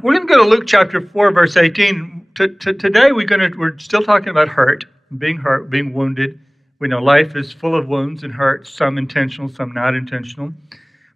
We're going to go to Luke chapter 4, verse 18. T- t- today we're, going to, we're still talking about hurt, being hurt, being wounded. We know life is full of wounds and hurts, some intentional, some not intentional.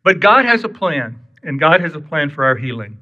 But God has a plan, and God has a plan for our healing.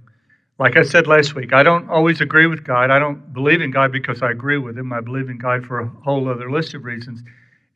Like I said last week, I don't always agree with God. I don't believe in God because I agree with Him. I believe in God for a whole other list of reasons.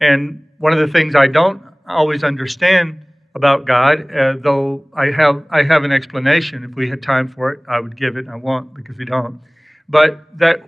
And one of the things I don't always understand about God, uh, though I have I have an explanation. If we had time for it, I would give it. I won't because we don't. But that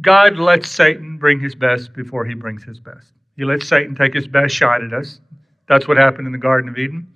God lets Satan bring his best before he brings his best. He lets Satan take his best shot at us. That's what happened in the Garden of Eden.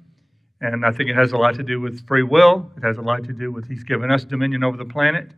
And I think it has a lot to do with free will. It has a lot to do with he's given us dominion over the planet.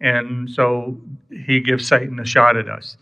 And so he gives Satan a shot at us.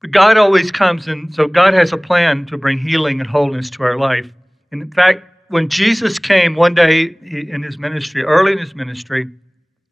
But God always comes in, so God has a plan to bring healing and wholeness to our life. And in fact, when Jesus came one day in his ministry, early in his ministry,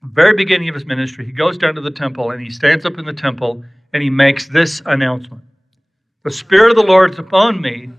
very beginning of his ministry, he goes down to the temple and he stands up in the temple and he makes this announcement The Spirit of the Lord is upon me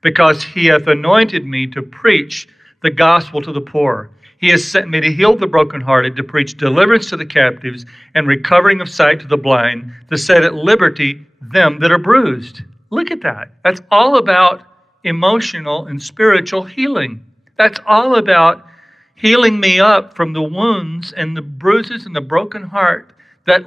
because he hath anointed me to preach the gospel to the poor. He has sent me to heal the brokenhearted, to preach deliverance to the captives, and recovering of sight to the blind, to set at liberty them that are bruised. Look at that. That's all about emotional and spiritual healing. That's all about healing me up from the wounds and the bruises and the broken heart that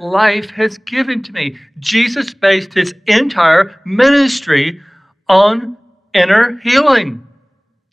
life has given to me. Jesus based his entire ministry on inner healing.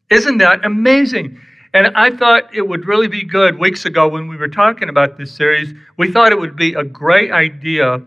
Isn't that amazing? And I thought it would really be good weeks ago when we were talking about this series. We thought it would be a great idea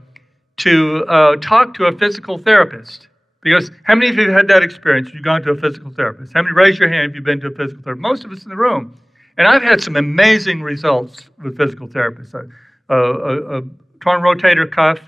to uh, talk to a physical therapist. Because how many of you have had that experience? You've gone to a physical therapist. How many raise your hand if you've been to a physical therapist? Most of us in the room. And I've had some amazing results with physical therapists. A, a, a torn rotator cuff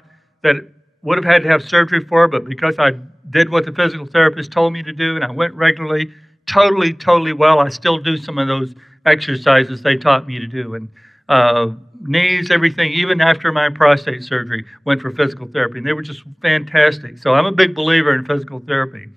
that would have had to have surgery for, but because I did what the physical therapist told me to do and I went regularly, totally, totally well. I still do some of those exercises they taught me to do. And uh, knees, everything, even after my prostate surgery, went for physical therapy. And they were just fantastic. So I'm a big believer in physical therapy.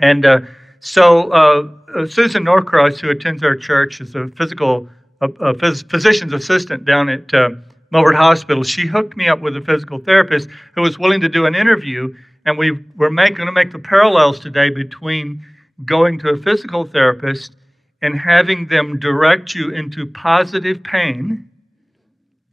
And uh, so uh, uh Susan Norcross, who attends our church, is a physical a, phys- physician's assistant down at uh, Hospital. She hooked me up with a physical therapist who was willing to do an interview. And we were going to make the parallels today between going to a physical therapist and having them direct you into positive pain,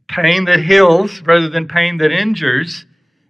pain that heals rather than pain that injures.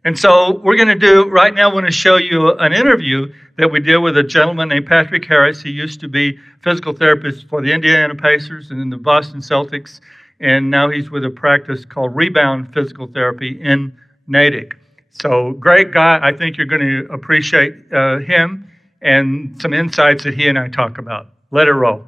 And so we're going to do, right now, I want to show you an interview that we did with a gentleman named Patrick Harris. He used to be physical therapist for the Indiana Pacers and then the Boston Celtics. And now he's with a practice called Rebound Physical Therapy in Natick. So, great guy. I think you're going to appreciate uh, him and some insights that he and I talk about. Let it roll.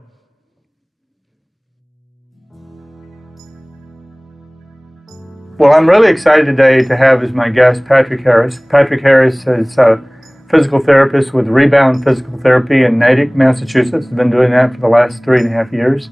Well, I'm really excited today to have as my guest Patrick Harris. Patrick Harris is a physical therapist with Rebound Physical Therapy in Natick, Massachusetts. Has been doing that for the last three and a half years,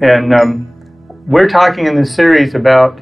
and um, we're talking in this series about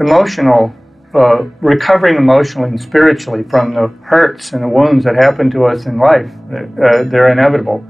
emotional uh, recovering emotionally and spiritually from the hurts and the wounds that happen to us in life. Uh, they're inevitable,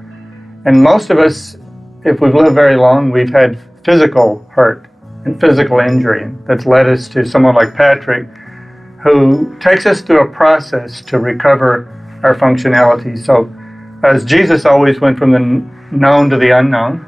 and most of us, if we've lived very long, we've had physical hurt and physical injury that's led us to someone like Patrick, who takes us through a process to recover our functionality. So, as Jesus always went from the known to the unknown,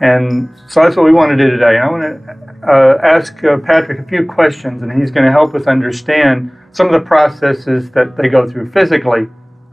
and so that's what we want to do today. I want to uh, ask uh, Patrick a few questions, and he's going to help us understand some of the processes that they go through physically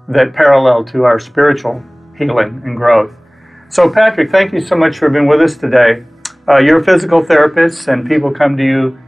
that parallel to our spiritual healing and growth. So, Patrick, thank you so much for being with us today. Uh, you're a physical therapist, and people come to you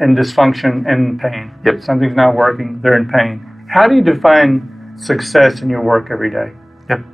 in dysfunction and pain. Yep. Something's not working, they're in pain. How do you define success in your work every day? Yep.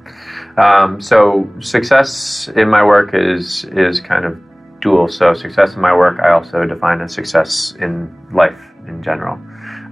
Um, so success in my work is is kind of dual. So success in my work, I also define as success in life in general.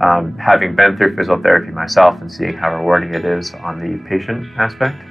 Um, having been through physical therapy myself and seeing how rewarding it is on the patient aspect,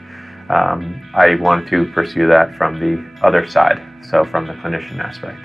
um, I wanted to pursue that from the other side, so from the clinician aspect.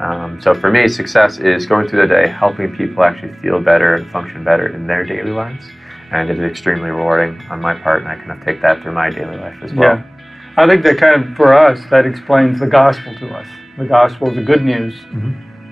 Um, so for me, success is going through the day, helping people actually feel better and function better in their daily lives, and it is extremely rewarding on my part, and I kind of take that through my daily life as well. Yeah. I think that kind of, for us, that explains the gospel to us. the gospel, is the good news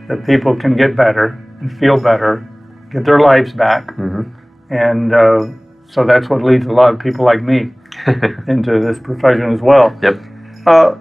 that people can get better and feel better, get their lives back, hmm and uh, so that's what leads a lot of people like me into this profession as well. Yep. Uh,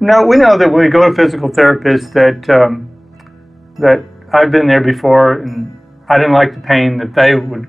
now we know that when we go to physical therapists that um, that I've been there before, and I didn't like the pain that they would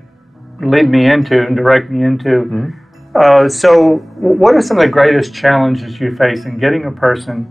lead me into and direct me into. Mhm. Uh, so, what are some of the greatest challenges you face in getting a person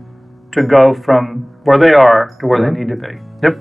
to go from where they are to where Mhm. they need to be? Yep.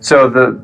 So the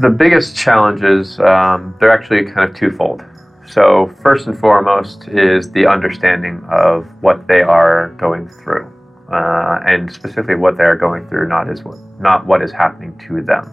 the biggest challenges um, they're actually kind of twofold. So first and foremost is the understanding of what they are going through, uh, and specifically what they are going through, not is what not what is happening to them.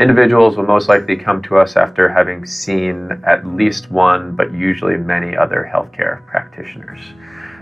Individuals will most likely come to us after having seen at least one, but usually many other healthcare practitioners.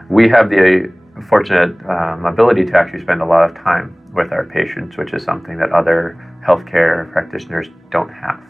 We have the fortunate um, ability to actually spend a lot of time with our patients, which is something that other healthcare practitioners don't have.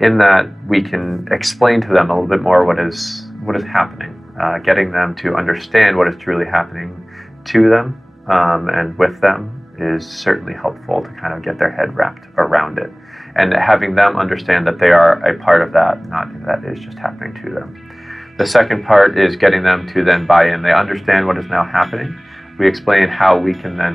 In that, we can explain to them a little bit more what is what is happening, uh, getting them to understand what is truly happening to them um, and with them is certainly helpful to kind of get their head wrapped around it, and having them understand that they are a part of that, not that is just happening to them. The second part is getting them to then buy in. They understand what is now happening. We explain how we can then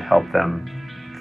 help them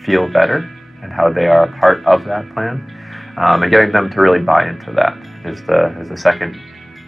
feel better and how they are a part of that plan. Um, and getting them to really buy into that is the is the second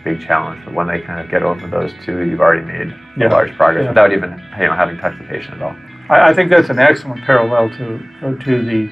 big challenge. But when they kind of get over those two, you've already made Yeah. large progress Yeah. without even you know having touched the patient at all. I, I think that's an excellent parallel to to the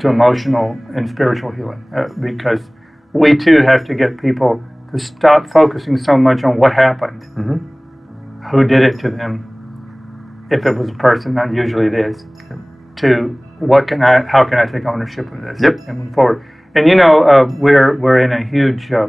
to emotional and spiritual healing uh, because we too have to get people to stop focusing so much on what happened, Mm-hmm. who did it to them, if it was a person, not usually it is, to what can I, how can I take ownership of this Yep. and move forward. And you know, uh, we're we're in a huge uh,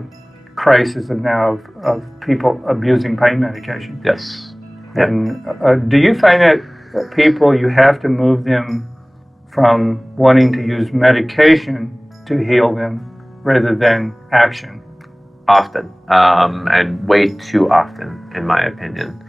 crisis of now of, of people abusing pain medication. Yes. And uh, do you find that people, you have to move them from wanting to use medication to heal them rather than action? often, um, and way too often, in my opinion.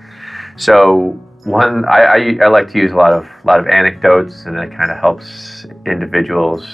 So one, I, I, I like to use a lot of lot of anecdotes, and it kind of helps individuals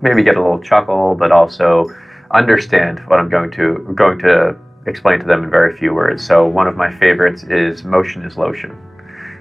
maybe get a little chuckle, but also understand what I'm going to going to explain to them in very few words. So one of my favorites is motion is lotion.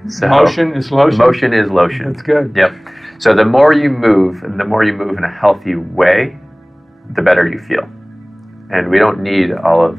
So Motion is lotion. motion is lotion. That's good. Yep. So the more you move, and the more you move in a healthy way, the better you feel. And we don't need all of,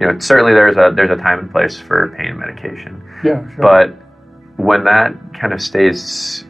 you know, certainly there's a there's a time and place for pain medication, Yeah, sure. but when that kind of stays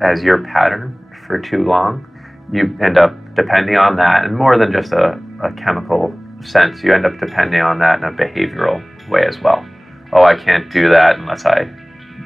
as your pattern for too long, you end up depending on that, and more than just a, a chemical sense, you end up depending on that in a behavioral way as well. Oh, I can't do that unless I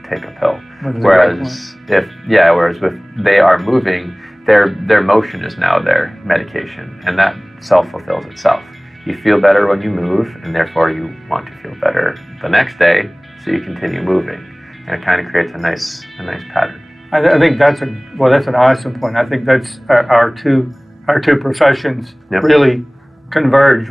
take a pill. Whereas if yeah, whereas with they are moving, their their motion is now their medication, and that self fulfills itself. You feel better when you move, and therefore you want to feel better the next day, so you continue moving, and it kind of creates a nice a nice pattern. I, th- I think that's a well, that's an awesome point. I think that's our, our two our two professions Yep. really converge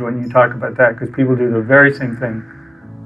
when you talk about that because people do the very same thing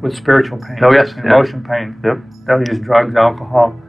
with spiritual pain. Oh, yes, yeah. emotional pain. Yep. They'll use drugs, alcohol,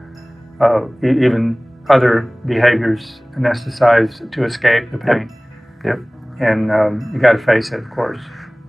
uh, e- even other behaviors anesthetize to escape the pain. Yep. And um, you got to face it, of course.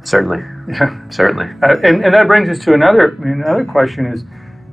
Certainly, Yeah. certainly. Uh, and, and that brings us to another another question is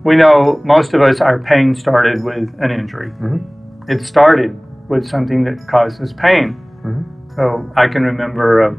we know most of us our pain started with an injury. Mhm. It started with something that causes pain. Mhm. So I can remember a,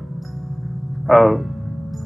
a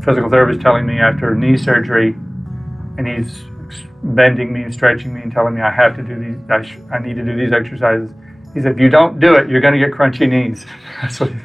physical therapist telling me after knee surgery, and he's bending me and stretching me and telling me I have to do these, I, sh- I need to do these exercises. He said, if you don't do it, you're going to get crunchy knees. That's what he,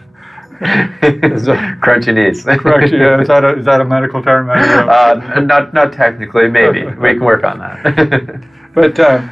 Crunchy knees. crunchy, yeah, is, that a, is that a medical term? Uh, not not technically, maybe we can work on that. But uh,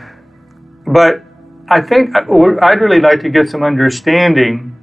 but I think uh, I'd really like to get some understanding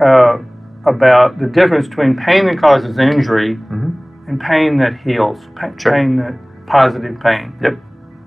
uh, about the difference between pain that causes injury Mhm. and pain that heals, pa- Sure. pain that positive pain. Yep.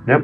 Yep.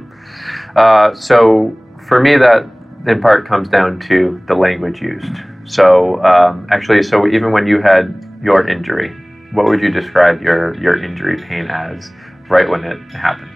Uh, so for me, that in part comes down to the language used. So um, actually, so even when you had your injury, what would you describe your your injury pain as right when it happened?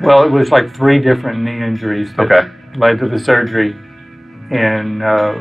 Well, it was like three different knee injuries that Okay. led to the surgery, and uh,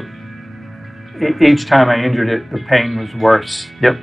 e- each time I injured it, the pain was worse. Yep.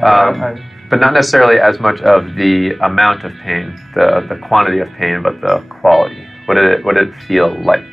Uh, Um, I- But not necessarily as much of the amount of pain, the the quantity of pain, but the quality. What did it What did it feel like?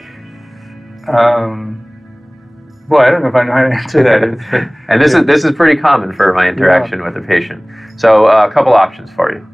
Um, boy, I don't know if I know how to answer that. And this is this is pretty common for my interaction with a patient. So uh, a couple options for you.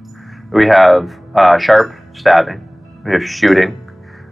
We have uh, sharp stabbing. We have shooting.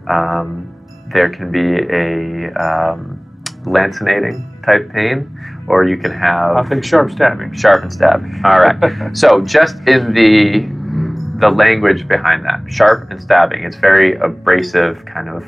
Um, there can be a um, lancinating type pain, or you can have I think sharp stabbing. sharp and stabbing. All right. so just in the the language behind that, sharp and stabbing, it's very abrasive, kind of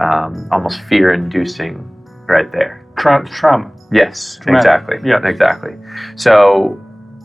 um, almost fear-inducing, right there. Tra- trauma. Yes, Traumatic. exactly. Yes. exactly. So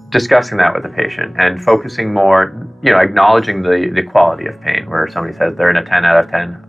discussing that with the patient and focusing more, you know, acknowledging the the quality of pain. Where somebody says they're in a ten out of ten,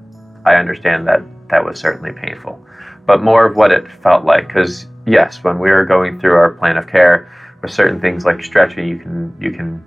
I understand that that was certainly painful, but more of what it felt like. Because yes, when we were going through our plan of care, with certain things like stretching, you can you can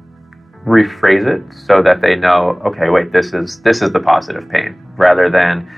rephrase it so that they know, okay, wait, this is this is the positive pain, rather than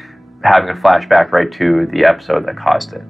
having a flashback right to the episode that caused it.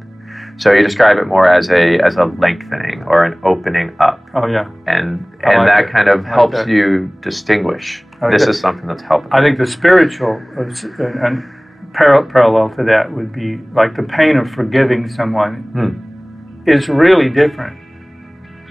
So you describe it more as a as a lengthening or an opening up, Oh yeah. and I and like that that. kind of like helps that. you distinguish. Like this that. is something that's helping. I think the spiritual uh, and, and parallel to that would be like the pain of forgiving someone Hmm. is really different.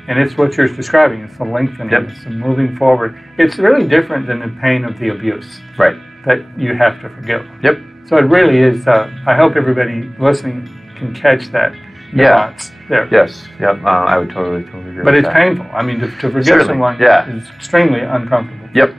And it's what you're describing. It's the lengthening. Yep. It's the moving forward. It's really different than the pain of the abuse right. that you have to forgive. Yep. So it really is. Uh, I hope everybody listening can catch that Yeah. nuance there. Yes. Yep. Uh, I would totally totally agree. But it's that. painful. I mean, to, to forgive Certainly, someone yeah. is extremely uncomfortable. Yep.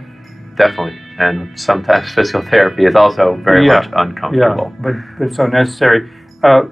Definitely. And sometimes physical therapy is also very Yeah. much uncomfortable. Yeah, but, but so necessary. Uh,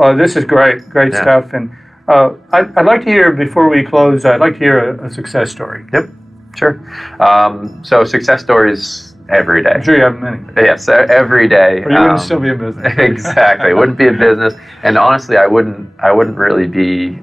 uh, this is great, great Yeah. stuff. And uh, I'd, I'd like to hear, before we close, I'd like to hear a, a success story. Yep. Sure. Um, so success stories every day. I'm sure you have many. Yes, e- every day. Or you wouldn't Um, still be in business. exactly. It wouldn't be a business, and honestly, I wouldn't. I wouldn't really be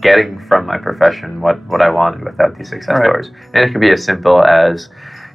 getting from my profession what what I wanted without these success Right. stories. And it could be as simple as,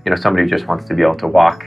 you know, somebody who just wants to be able to walk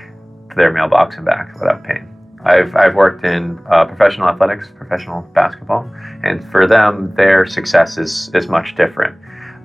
to their mailbox and back without pain. I've I've worked in uh, professional athletics, professional basketball, and for them, their success is is much different.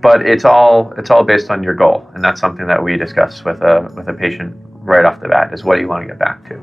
But it's all it's all based on your goal, and that's something that we discuss with a with a patient right off the bat. Is what do you want to get back to?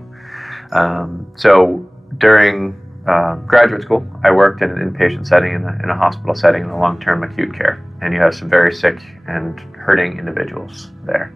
Um, so during uh, graduate school, I worked in an inpatient setting, in a, in a hospital setting, in a long-term acute care, and you have some very sick and hurting individuals there.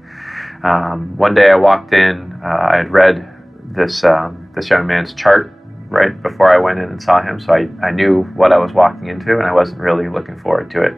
Um, one day I walked in, uh, I had read this um, this young man's chart right before I went in and saw him, so I, I knew what I was walking into, and I wasn't really looking forward to it.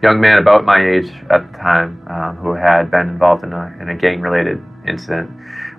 Young man about my age at the time, um, who had been involved in a, in a gang-related incident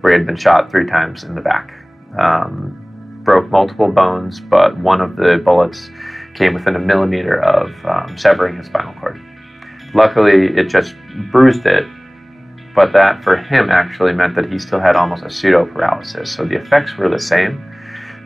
where he had been shot three times in the back. Um, broke multiple bones, but one of the bullets came within a millimeter of um, severing his spinal cord. Luckily, it just bruised it, but that for him actually meant that he still had almost a pseudo paralysis. So the effects were the same,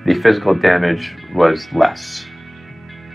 the physical damage was less.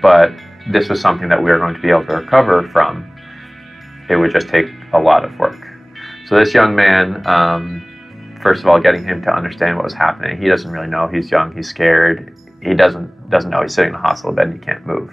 But this was something that we were going to be able to recover from. It would just take a lot of work. So this young man, um, first of all, getting him to understand what was happening. He doesn't really know. He's young. He's scared. He doesn't doesn't know. He's sitting in a hospital bed and he can't move.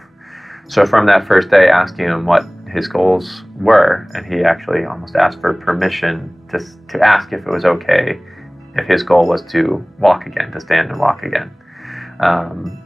So from that first day, asking him what his goals were, and he actually almost asked for permission to to ask if it was okay if his goal was to walk again, to stand and walk again, um,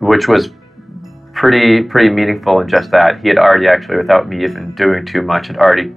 which was pretty pretty meaningful in just that he had already actually, without me even doing too much, had already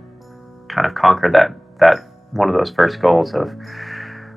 kind of conquered that that one of those first goals of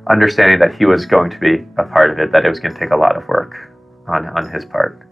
understanding that he was going to be a part of it, that it was going to take a lot of work on, on his part.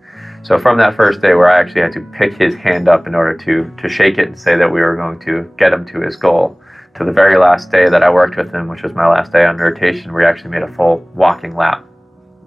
So from that first day where I actually had to pick his hand up in order to to shake it and say that we were going to get him to his goal, to the very last day that I worked with him, which was my last day on rotation, we actually made a full walking lap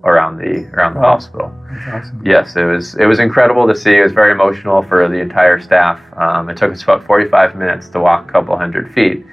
around the around the Wow. hospital. That's awesome. Yes, it was it was incredible to see. It was very emotional for the entire staff. Um, it took us about 45 minutes to walk a couple hundred feet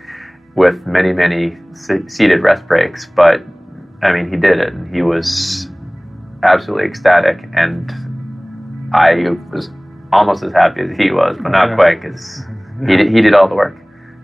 with many many se- seated rest breaks, but I mean he did it, and he was absolutely ecstatic, and I was almost as happy as he was, but not Yeah. quite because he did, he did all the work.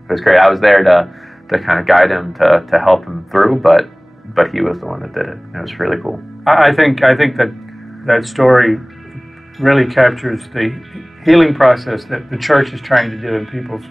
It was great. I was there to to kind of guide him to, to help him through, but but he was the one that did it. It was really cool. I think I think that that story really captures the healing process that the church is trying to do in people's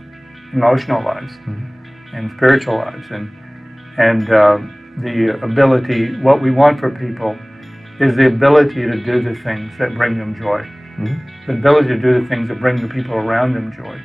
emotional lives and spiritual lives, and and uh, the ability. What we want for people is the ability to do the things that bring them joy, the ability to do the things that bring the people around them joy,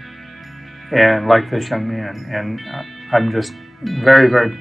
and like this young man. And uh, I'm just very very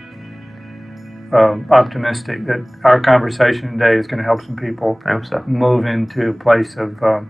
uh, optimistic that our conversation today is going to help some people so. move into a place of um,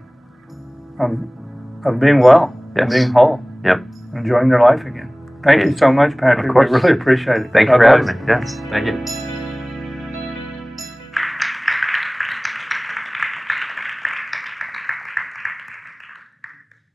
of, of being well, Yes. and being whole, Yep. enjoying their life again. Thank you so much, Patrick. We really appreciate it. Thank God you for having me. Yes. Thank you.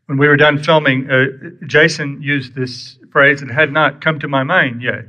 When we were done filming, uh, Jason used this phrase that had not come to my mind yet.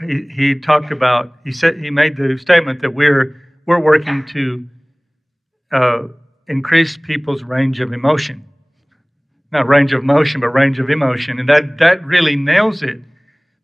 He, he talked about, he said, he made the statement that we're, we're working to uh, increase people's range of emotion. Not range of motion, but range of emotion. And that, that really nails it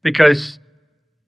because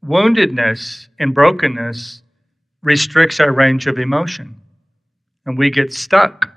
woundedness and brokenness restricts our range of emotion. And we get stuck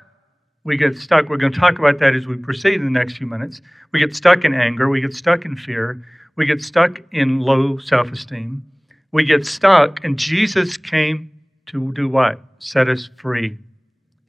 we get stuck. We're going to talk about that as we proceed in the next few minutes. We get stuck in anger. We get stuck in fear. We get stuck in low self esteem. We get stuck, and Jesus came to do what? Set us free.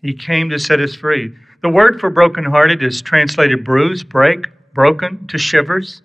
He came to set us free. The word for brokenhearted is translated bruise, break, broken to shivers,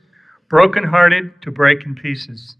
brokenhearted to break in pieces.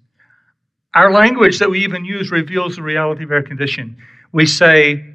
Our language that we even use reveals the reality of our condition. We say,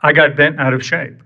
I got bent out of shape.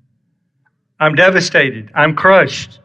I'm devastated. I'm crushed.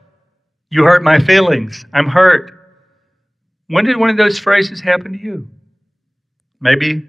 You hurt my feelings. I'm hurt. When did one of those phrases happen to you? Maybe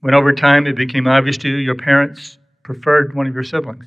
when over time it became obvious to you your parents preferred one of your siblings,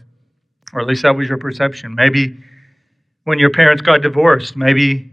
or at least that was your perception. Maybe when your parents got divorced. Maybe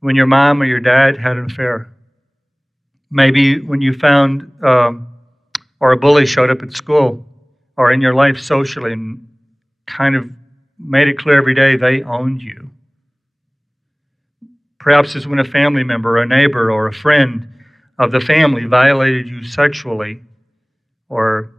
when your mom or your dad had an affair. Maybe when you found, um, or a bully showed up at school or in your life socially and kind of made it clear every day they owned you. Perhaps it's when a family member, or a neighbor, or a friend of the family violated you sexually, or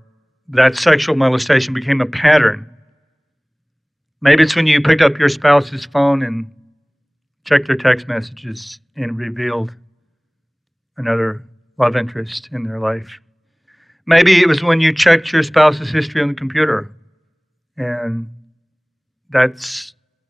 that sexual molestation became a pattern. Maybe it's when you picked up your spouse's phone and checked their text messages and revealed another love interest in their life. Maybe it was when you checked your spouse's history on the computer and that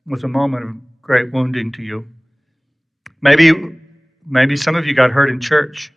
was a moment of great wounding to you. Maybe, maybe some of you got hurt in church.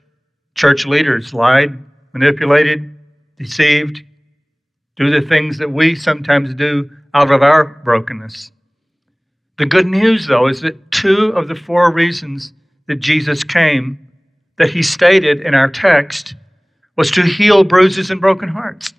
Church leaders lied, manipulated, deceived, do the things that we sometimes do out of our brokenness. The good news, though, is that two of the four reasons that Jesus came, that he stated in our text, was to heal bruises and broken hearts.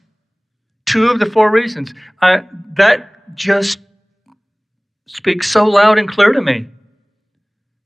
Two of the four reasons. I, that just speaks so loud and clear to me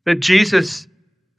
that Jesus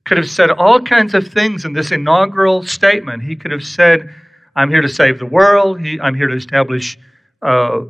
could have said all kinds of things in this inaugural statement. He could have said, I'm here to save the world, he, I'm here to establish uh,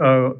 uh,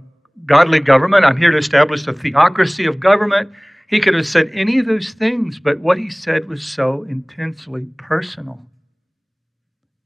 godly government, I'm here to establish a theocracy of government. He could have said any of those things, but what he said was so intensely personal.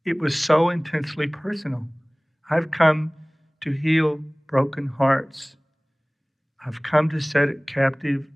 It was so intensely personal. I've come to heal broken hearts. I've come to set captive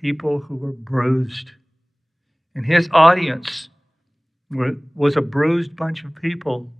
people who were bruised. And his audience was a bruised bunch of people.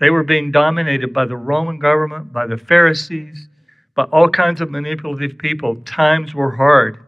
They were being dominated by the Roman government, by the Pharisees, by all kinds of manipulative people. Times were hard.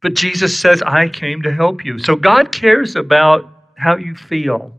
But Jesus says, I came to help you. So God cares about how you feel.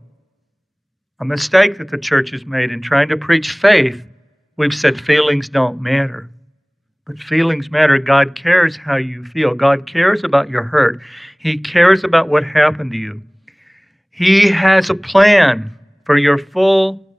A mistake that the church has made in trying to preach faith, we've said feelings don't matter. But feelings matter. God cares how you feel. God cares about your hurt. He cares about what happened to you. He has a plan for your full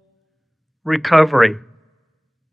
recovery.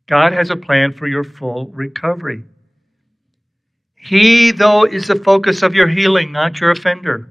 God has a plan for your full recovery. He, though, is the focus of your healing, not your offender.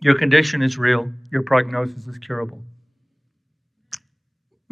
Your condition is real, your prognosis is curable.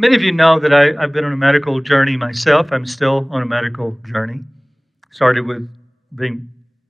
Many of you know that I, have been on a medical journey myself. I'm still on a medical journey. Started with being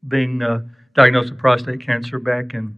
being uh, diagnosed with prostate cancer back in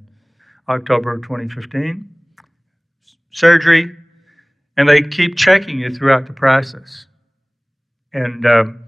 October of 2015. Surgery, and they keep checking you throughout the process. And um,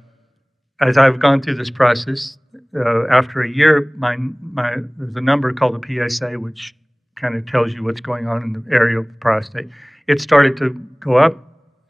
as I've gone through this process, uh, after a year, my, my, there's a number called the PSA, which kind of tells you what's going on in the area of the prostate. It started to go up,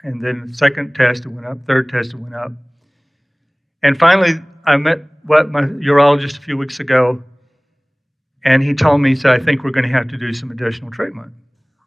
and then the second test it went up, third test it went up. And finally, I met what my urologist a few weeks ago, and he told me, he said, I think we're going to have to do some additional treatment,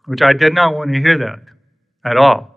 which I did not want to hear that at all.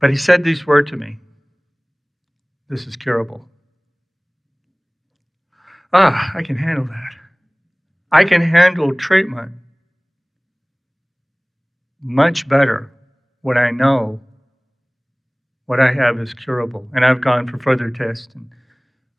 But he said these words to me This is curable. Ah, I can handle that. I can handle treatment much better when I know what I have is curable. And I've gone for further tests. And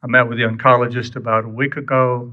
I met with the oncologist about a week ago,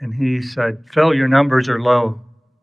and he said, Phil, your numbers are low.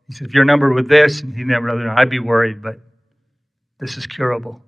He said, if your number with this, and he never, I'd be worried, but this is curable.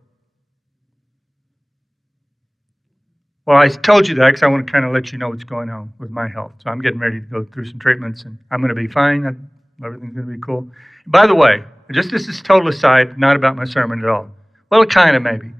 Well, I told you that because I want to kind of let you know what's going on with my health. So I'm getting ready to go through some treatments, and I'm going to be fine. Everything's going to be cool. By the way, just this is total aside, not about my sermon at all. Well, kind of maybe.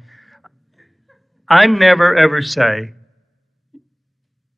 I never ever say,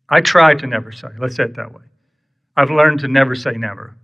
I try to never say, let's say it that way. I've learned to never say never.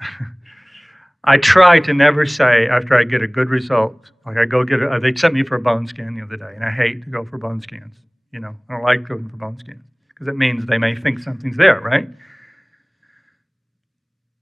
I try to never say after I get a good result, like I go get a, uh, they sent me for a bone scan the other day, and I hate to go for bone scans. You know, I don't like going for bone scans because it means they may think something's there, right?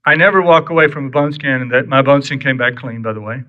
I never walk away from a bone scan and that my bone scan came back clean, by the way.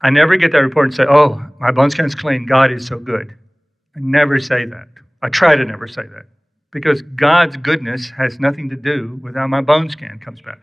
I never get that report and say, oh, my bone scan's clean. God is so good. I never say that. I try to never say that because God's goodness has nothing to do with how my bone scan comes back.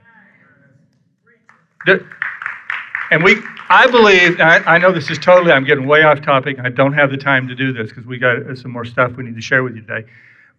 And we, I believe, I, I, know this is totally, I'm getting way off topic. I don't have the time to do this because we got uh, some more stuff we need to share with you today.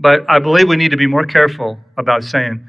But I believe we need to be more careful about saying,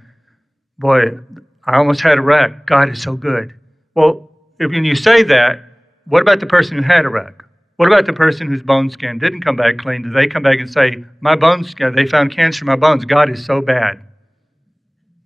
boy, I almost had a wreck. God is so good. Well, if when you say that, what about the person who had a wreck? What about the person whose bone scan didn't come back clean? Do they come back and say, My bone scan, uh, they found cancer in my bones. God is so bad.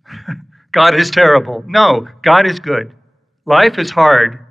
God is terrible. No, God is good. Life is hard,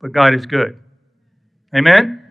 but God is good. Amen?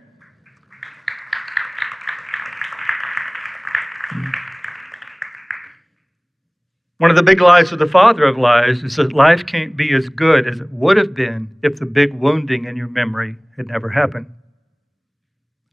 One of the big lies of the father of lies is that life can't be as good as it would have been if the big wounding in your memory had never happened.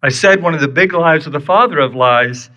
I said one of the big lies of the father of lies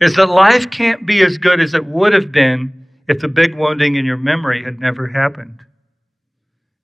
is that life can't be as good as it would have been if the big wounding in your memory had never happened.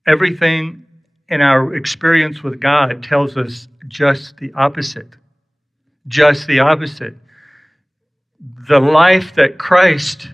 Everything in our experience with God tells us just the opposite. Just the opposite. The life that Christ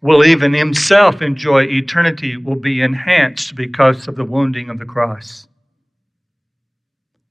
will even himself enjoy eternity will be enhanced because of the wounding of the cross.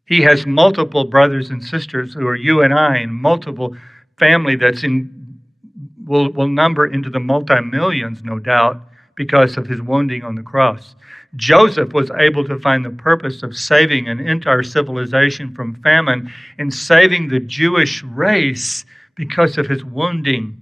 He has multiple brothers and sisters who are you and I, and multiple family that's in will, will number into the multi millions, no doubt, because of his wounding on the cross. Joseph was able to find the purpose of saving an entire civilization from famine and saving the Jewish race because of his wounding.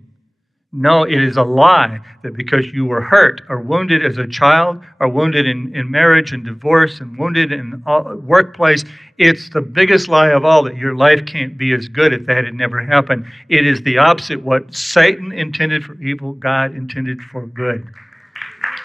No, it is a lie that because you were hurt or wounded as a child or wounded in, in marriage and divorce and wounded in workplace, it's the biggest lie of all that your life can't be as good if that had never happened. It is the opposite. What Satan intended for evil, God intended for good.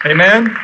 Amen?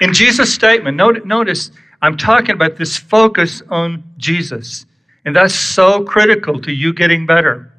In Jesus' statement, notice I'm talking about this focus on Jesus. And that's so critical to you getting better.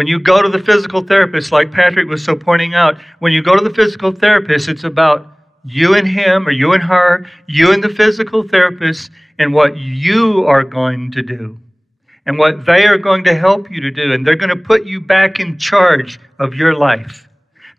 When you go to the physical therapist, like Patrick was so pointing out, when you go to the physical therapist, it's about you and him or you and her, you and the physical therapist, and what you are going to do and what they are going to help you to do. And they're going to put you back in charge of your life.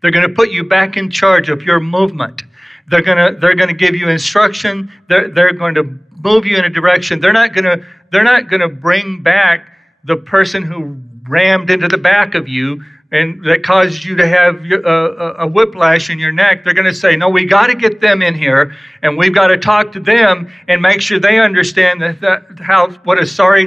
They're going to put you back in charge of your movement. They're going to, they're going to give you instruction. They're, they're going to move you in a direction. They're not going to, they're not going to bring back the person who rammed into the back of you and that caused you to have a, uh, uh, a, whiplash in your neck, they're going to say, No, we got to get them in here and we've got to talk to them and make sure they understand that, that how what a sorry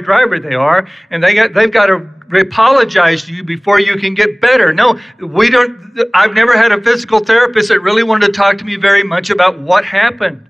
driver they are. And they got, they've got to apologize to you before you can get better. No, we don't. I've never had a physical therapist that really wanted to talk to me very much about what happened.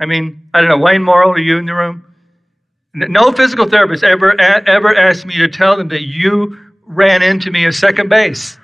I mean, I don't know, Wayne Morrill, are you in the room? No physical therapist ever ever asked me to tell them that you ran into me at second base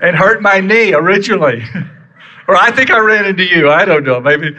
and hurt my knee originally. or I think I ran into you. I don't know. Maybe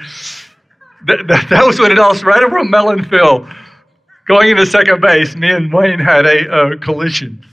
that, that, that was when it all right over Mellon Field. Going into second base, me and Wayne had a collision.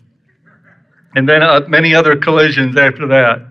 And then uh, many other collisions after that.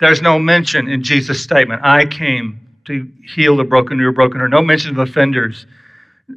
There's no mention in Jesus' statement, I came to heal the broken, you're broken, or no mention of offenders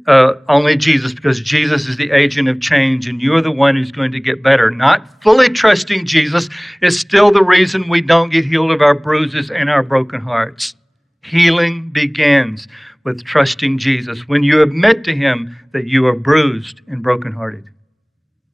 uh, only Jesus because Jesus is the agent of change and you're the one who's going to get better. Not fully trusting Jesus is still the reason we don't get healed of our bruises and our broken hearts. Healing begins with trusting Jesus. When you admit to Him that you are bruised and brokenhearted.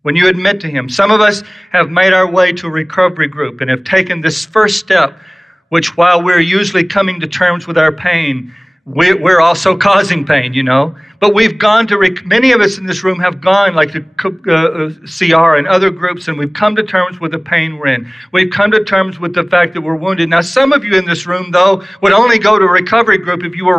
When you admit to Him, some of us have made our way to a recovery group and have taken this first step, which while we're usually coming to terms with our pain, we're also causing pain, you know. But we've gone to, rec- many of us in this room have gone, like the uh, CR and other groups, and we've come to terms with the pain we're in. We've come to terms with the fact that we're wounded. Now, some of you in this room, though, would only go to a recovery group if you were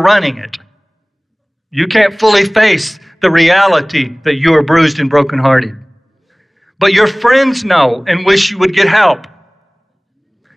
running it. You can't fully face the reality that you are bruised and brokenhearted. But your friends know and wish you would get help.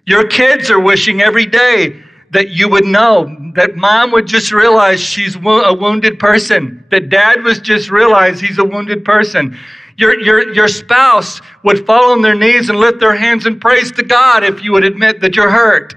Your kids are wishing every day that you would know, that mom would just realize she's a wounded person, that dad was just realize he's a wounded person. Your, your, your spouse would fall on their knees and lift their hands and praise to God if you would admit that you're hurt.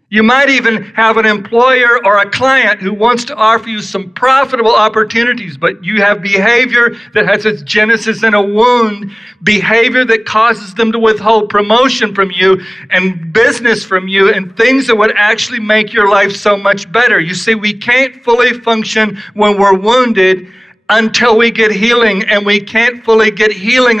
You might even have an employer or a client who wants to offer you some profitable opportunities, but you have behavior that has its genesis in a wound, behavior that causes them to withhold promotion from you and business from you and things that would actually make your life so much better. You see, we can't fully function when we're wounded until we get healing, and we can't fully get healing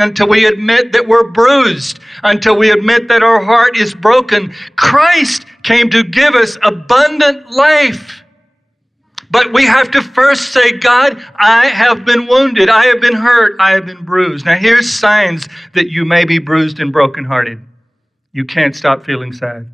until we admit that we're bruised, until we admit that our heart is broken. Christ came to give us abundant life. But we have to first say, God, I have been wounded, I have been hurt, I have been bruised. Now, here's signs that you may be bruised and brokenhearted. You can't stop feeling sad.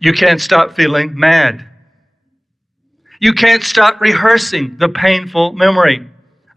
You can't stop feeling mad. You can't stop rehearsing the painful memory.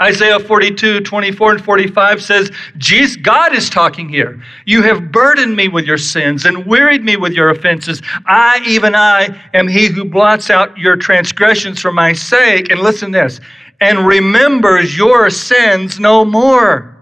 Isaiah 42, 24, and 45 says, Jesus, God is talking here. You have burdened me with your sins and wearied me with your offenses. I, even I, am he who blots out your transgressions for my sake. And listen this, and remembers your sins no more.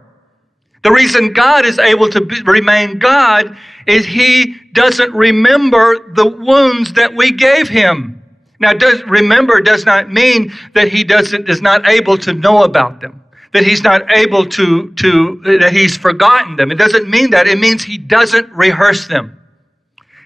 The reason God is able to be, remain God is he doesn't remember the wounds that we gave him. Now, does, remember does not mean that he doesn't is not able to know about them, that he's not able to to that he's forgotten them. It doesn't mean that. It means he doesn't rehearse them.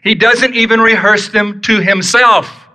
He doesn't even rehearse them to himself.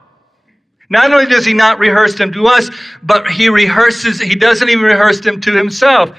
Not only does he not rehearse them to us, but he rehearses. He doesn't even rehearse them to himself.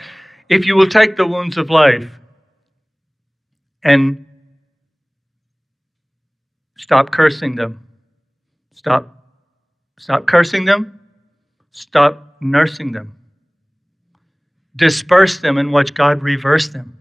If you will take the wounds of life and stop cursing them, stop Stop cursing them. Stop nursing them. Disperse them and watch God reverse them.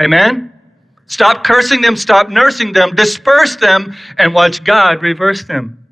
Amen? Stop cursing them, stop nursing them, disperse them, and watch God reverse them.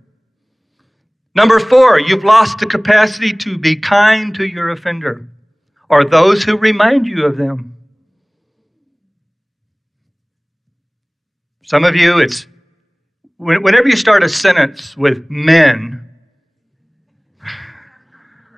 Number four, you've lost the capacity to be kind to your offender or those who remind you of them. Some of you, it's whenever you start a sentence with men,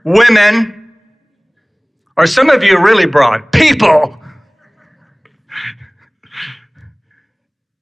women, or some of you really broad, people,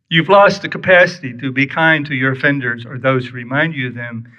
you've lost the capacity to be kind to your offenders or those who remind you of them.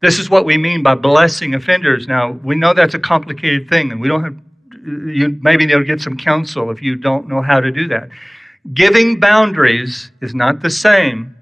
This is what we mean by blessing offenders. Now, we know that's a complicated thing, and we don't have, you maybe to get some counsel if you don't know how to do that. Giving boundaries is not the same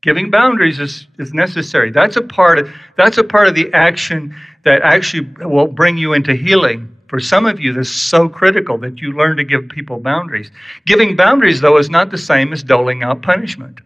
Giving boundaries is, is necessary. That's a part of that's a part of the action that actually will bring you into healing. For some of you, this is so critical that you learn to give people boundaries. Giving boundaries, though, is not the same as doling out punishment.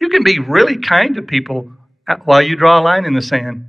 You can be really kind to people while you draw a line in the sand.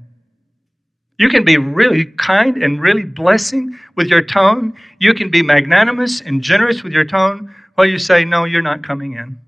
You can be really kind and really blessing with your tone. You can be magnanimous and generous with your tone while you say, No, you're not coming in.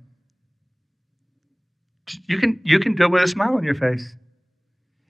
You can, you can do it with a smile on your face.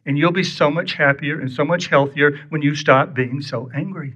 And you'll be so much happier and so much healthier when you stop being so angry.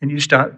And you stop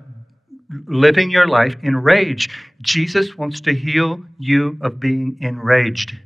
living your life in rage. Jesus wants to heal you of being enraged.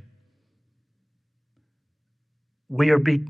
We are, be,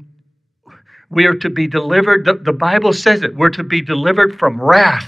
we are to be delivered, the, the Bible says it, we're to be delivered from wrath.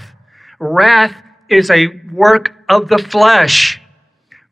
Wrath is a work of the flesh.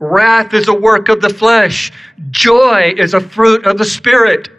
Wrath is a work of the flesh. Joy is a fruit of the Spirit.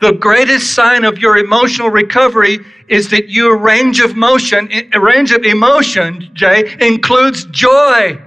The greatest sign of your emotional recovery is that your range of motion, eh, range of emotion, Jay, includes joy.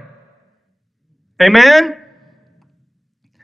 Amen?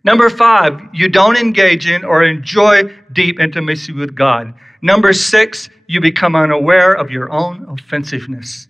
Number five, you don't engage in or enjoy deep intimacy with God. Number six, you become unaware of your own offensiveness.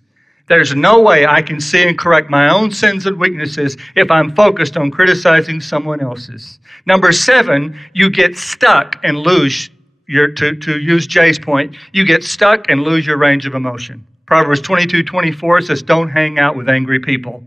There's no way I can see and correct my own sins and weaknesses if I'm focused on criticizing someone else's. Number seven, you get stuck and lose your, to, to use Jay's point, you get stuck and lose your range of emotion. Proverbs 22 24 says, Don't hang out with angry people.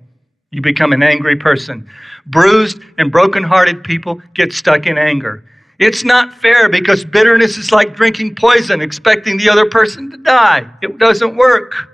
You become an angry person. Bruised and broken-hearted people get stuck in anger. It's not fair because bitterness is like drinking poison, expecting the other person to die. It doesn't work.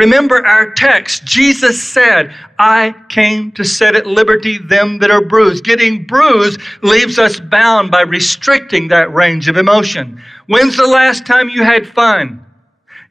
Remember our text. Jesus said, I came to set at liberty them that are bruised. Getting bruised leaves us bound by restricting that range of emotion. When's the last time you had fun?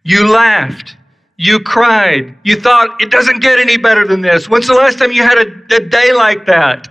You laughed. You cried. You thought, it doesn't get any better than this. When's the last time you had a, a day like that?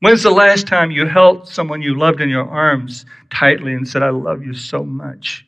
When's the last time you held someone you loved in your arms tightly and said, I love you so much?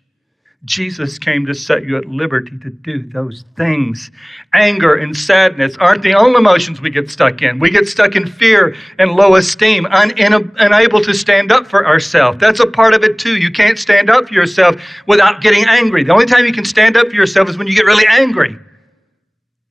Jesus came to set you at liberty to do those things. Anger and sadness aren't the only emotions we get stuck in. We get stuck in fear and low esteem, un- unable to stand up for ourselves. That's a part of it too. You can't stand up for yourself without getting angry. The only time you can stand up for yourself is when you get really angry.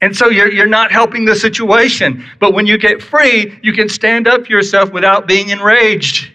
And so you're, you're not helping the situation. But when you get free, you can stand up for yourself without being enraged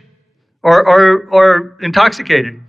or, or, or intoxicated.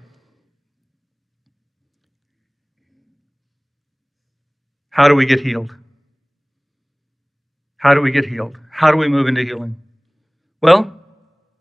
How do we get healed? How do we get healed? How do we move into healing? Well,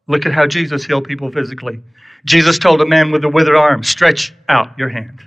look at how Jesus healed people physically. Jesus told a man with a withered arm, Stretch out your hand.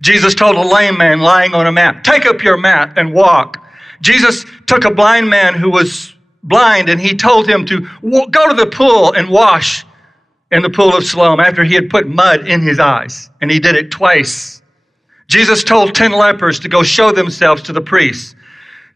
Jesus told a lame man lying on a mat, Take up your mat and walk. Jesus took a blind man who was blind and he told him to go to the pool and wash in the pool of Siloam after he had put mud in his eyes. And he did it twice. Jesus told 10 lepers to go show themselves to the priests.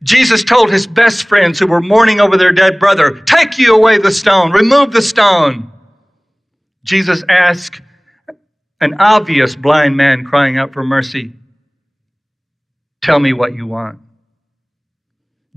Jesus told his best friends who were mourning over their dead brother, Take you away the stone, remove the stone. Jesus asked an obvious blind man crying out for mercy, Tell me what you want.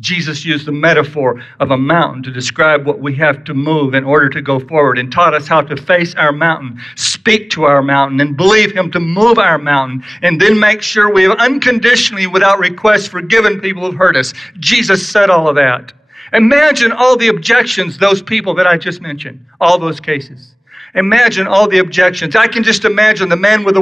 Jesus used the metaphor of a mountain to describe what we have to move in order to go forward and taught us how to face our mountain, speak to our mountain, and believe Him to move our mountain, and then make sure we have unconditionally, without request, forgiven people who've hurt us. Jesus said all of that. Imagine all the objections those people that I just mentioned, all those cases. Imagine all the objections. I can just imagine the man with the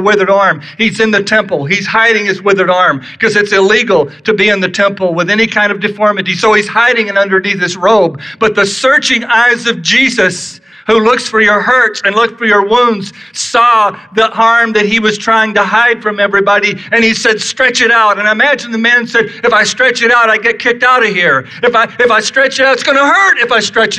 withered arm. He's in the temple. He's hiding his withered arm because it's illegal to be in the temple with any kind of deformity. So he's hiding it underneath his robe. But the searching eyes of Jesus who looks for your hurts and looks for your wounds, saw the harm that he was trying to hide from everybody, and he said, Stretch it out. And imagine the man said, If I stretch it out, I get kicked out of here. If I if I stretch it out, it's gonna hurt if I stretch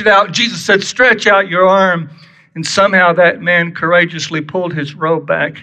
it out. Jesus said, Stretch out your arm. And somehow that man courageously pulled his robe back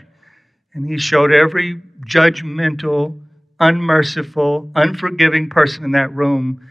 and he showed every judgmental, unmerciful, unforgiving person in that room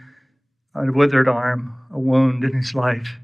a withered arm, a wound in his life.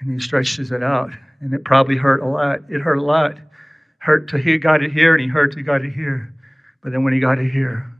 And he stretches it out. And it probably hurt a lot. It hurt a lot. Hurt till he got it here and he hurt till he got it here. But then when he got it here,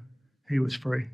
he was free.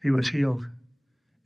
He was healed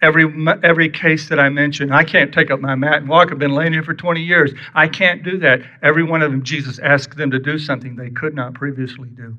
every every case that I mentioned. I can't take up my mat and walk. I've been laying here for 20 years. I can't do that. Every one of them, Jesus asked them to do something they could not previously do.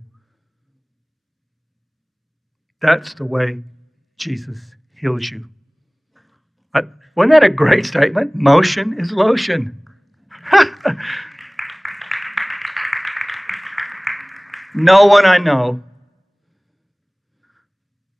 That's the way Jesus heals you. I, wasn't that a great statement? Motion is lotion. No one I know.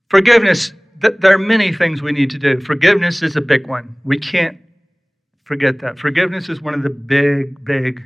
Forgiveness, th- there are many things we need to do. Forgiveness is a big one. We can't forget that. Forgiveness is one of the big, big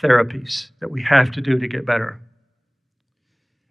therapies that we have to do to get better.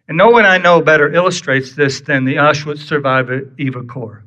And no one I know better illustrates this than the Auschwitz survivor Eva Kor.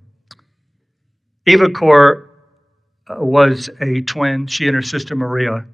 Eva Kor uh, was a twin. She and her sister Maria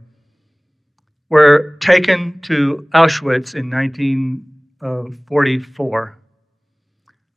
were taken to Auschwitz in 1944,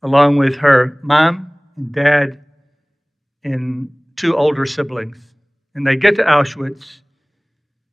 along with her mom and dad and two older siblings. And they get to Auschwitz.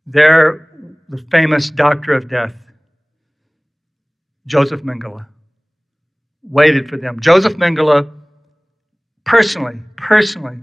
There, the famous doctor of death, Joseph Mengele, waited for them. Joseph Mengele personally, personally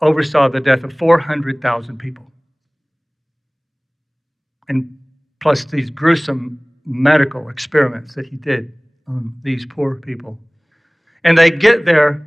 oversaw the death of 400,000 people. And plus these gruesome medical experiments that he did on these poor people. And they get there.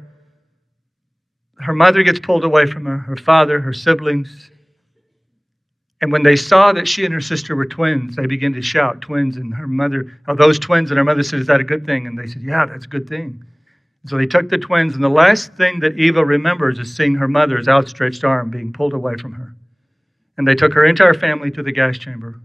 Her mother gets pulled away from her, her father, her siblings. And when they saw that she and her sister were twins, they began to shout, twins. And her mother, are those twins? And her mother said, Is that a good thing? And they said, Yeah, that's a good thing. So they took the twins, and the last thing that Eva remembers is seeing her mother's outstretched arm being pulled away from her. And they took her entire family to the gas chamber.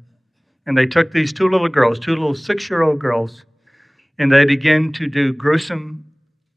And they took these two little girls, two little six year old girls, and they began to do gruesome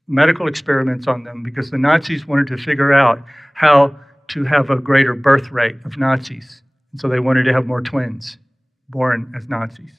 medical experiments on them because the Nazis wanted to figure out how to have a greater birth rate of Nazis. And so they wanted to have more twins born as Nazis.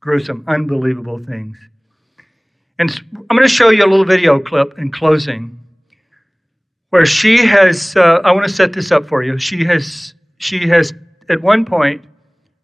Gruesome, unbelievable things. And I'm going to show you a little video clip in closing where she has, uh, I want to set this up for you. She has, she has, at one point,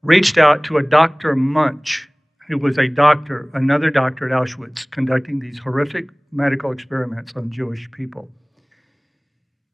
reached out to a Dr. Munch, who was a doctor, another doctor at Auschwitz, conducting these horrific medical experiments on Jewish people.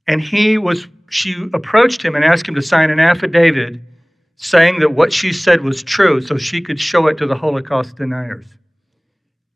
And he was, she approached him and asked him to sign an affidavit saying that what she said was true so she could show it to the Holocaust deniers.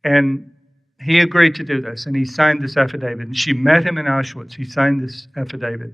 And he agreed to do this, and he signed this affidavit. And she met him in Auschwitz. He signed this affidavit.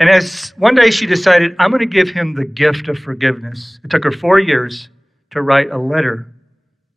And as one day she decided, I'm going to give him the gift of forgiveness. It took her four years to write a letter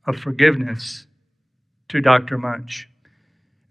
of forgiveness to Dr. Munch.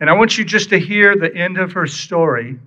And I want you just to hear the end of her story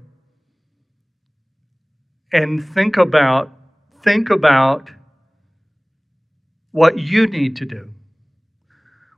and think about think about what you need to do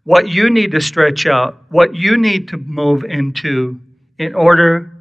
what you need to stretch out, what you need to move into in order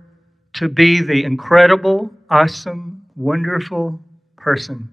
to be the incredible, awesome, wonderful person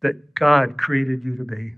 that God created you to be.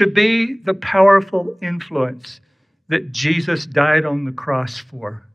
To be the powerful influence that Jesus died on the cross for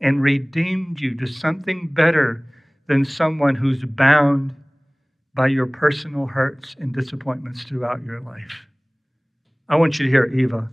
and redeemed you to something better than someone who's bound by your personal hurts and disappointments throughout your life. I want you to hear Eva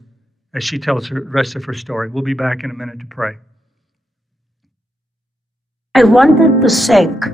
as she tells the rest of her story. We'll be back in a minute to pray. I wanted to thank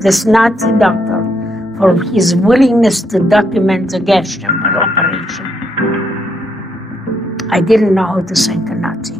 this Nazi doctor for his willingness to document the chamber operation. I didn't know how to thank a Nazi.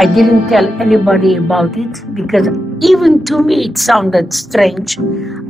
I didn't tell anybody about it because even to me it sounded strange.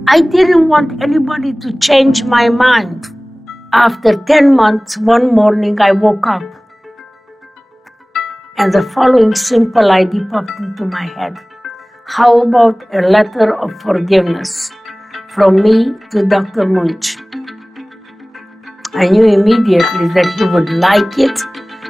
I didn't want anybody to change my mind. After 10 months, one morning I woke up and the following simple idea popped into my head. How about a letter of forgiveness from me to Dr. Munch? I knew immediately that he would like it,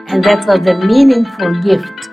and that was a meaningful gift.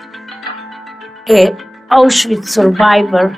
A Auschwitz survivor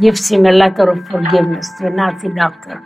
gives him a letter of forgiveness to a Nazi doctor.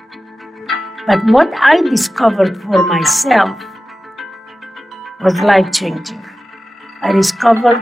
But what I discovered for myself was life changing. I discovered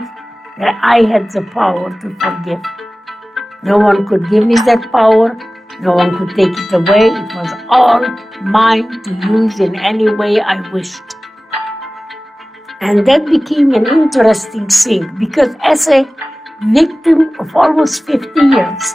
that I had the power to forgive. No one could give me that power, no one could take it away. It was all mine to use in any way I wished. And that became an interesting thing because as a victim of almost 50 years,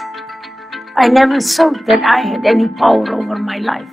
I never thought that I had any power over my life.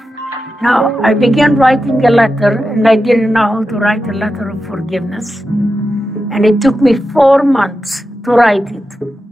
Now, I began writing a letter, and I didn't know how to write a letter of forgiveness. And it took me four months to write it.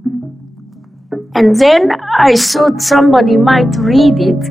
And then I thought somebody might read it,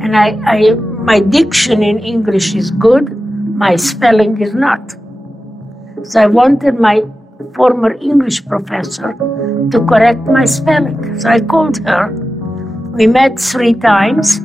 and I, I my diction in English is good, my spelling is not. So I wanted my former English professor to correct my spelling. So I called her. We met three times.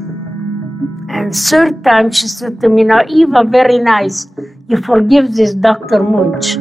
And third time she said to me, Now, Eva, very nice. You forgive this Dr. Munch.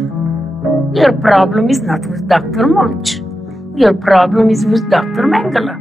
Your problem is not with Dr. Munch. Your problem is with Dr. Mengele.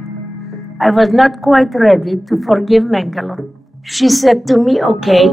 I was not quite ready to forgive Mengele. She said to me, Okay,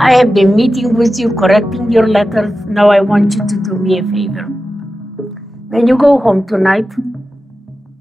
I have been meeting with you, correcting your letters. Now I want you to do me a favor. When you go home tonight,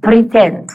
pretend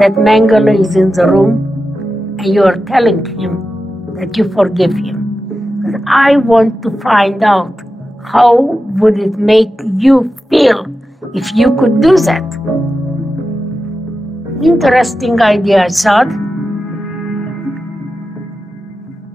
that Mengele is in the room and you are telling him that you forgive him. I want to find out how would it make you feel if you could do that. Interesting idea, I thought.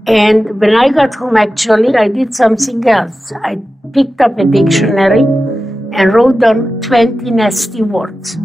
And when I got home, actually, I did something else. I picked up a dictionary and wrote down 20 nasty words,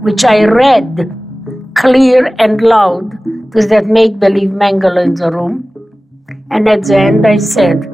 which I read clear and loud to that make believe Mengele in the room. And at the end, I said,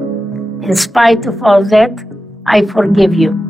In spite of all that, I forgive you.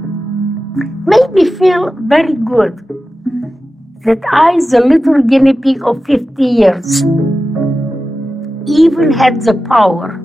Made me feel very good that I, the little guinea pig of 50 years, even had the power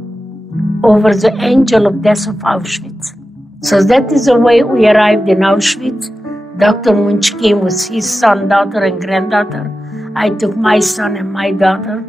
over the angel of death of Auschwitz. So that is the way we arrived in Auschwitz. Dr. Munch came with his son, daughter, and granddaughter. I took my son and my daughter.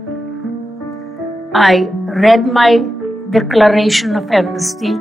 I read my Declaration of Amnesty,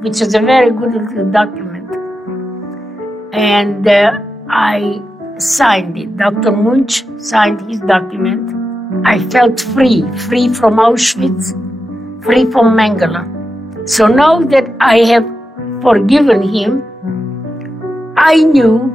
which is a very good little document. And uh, I signed it. Dr. Munch signed his document. I felt free, free from Auschwitz, free from Mengele. So now that I have forgiven him, I knew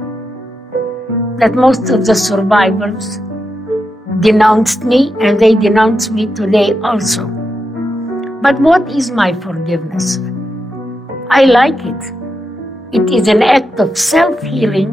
that most of the survivors denounced me and they denounce me today also. But what is my forgiveness? I like it. It is an act of self healing,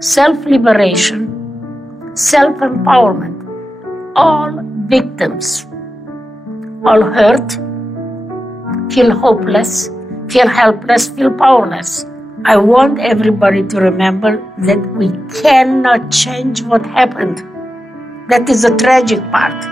self liberation, self empowerment all victims, all hurt, feel hopeless, feel helpless, feel powerless. I want everybody to remember that we cannot change what happened. That is the tragic part.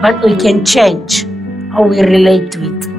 But we can change how we relate to it.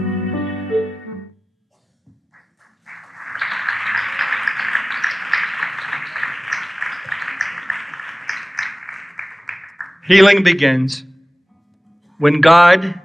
Healing begins when God,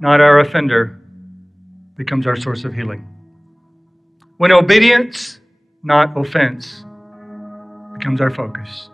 not our offender, becomes our source of healing. When obedience, not offense, becomes our focus.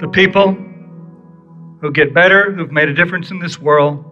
The people who get better, who've made a difference in this world,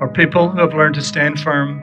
are people who have learned to stand firm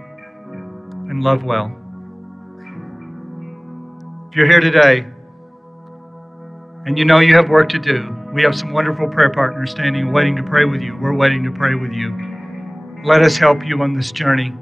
and love well. If you're here today and you know you have work to do, we have some wonderful prayer partners standing waiting to pray with you. We're waiting to pray with you. Let us help you on this journey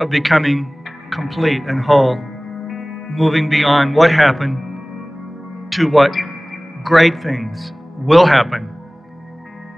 of becoming complete and whole, moving beyond what happened to what great things will happen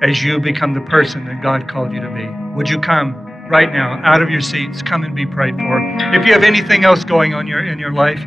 as you become the person that God called you to be. Would you come right now out of your seats, come and be prayed for? If you have anything else going on your, in your life,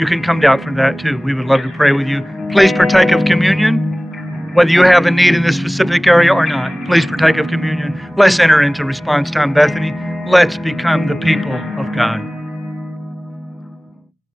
you can come down for that too. We would love to pray with you. Please partake of communion, whether you have a need in this specific area or not. Please partake of communion. Let's enter into response time, Bethany. Let's become the people of God.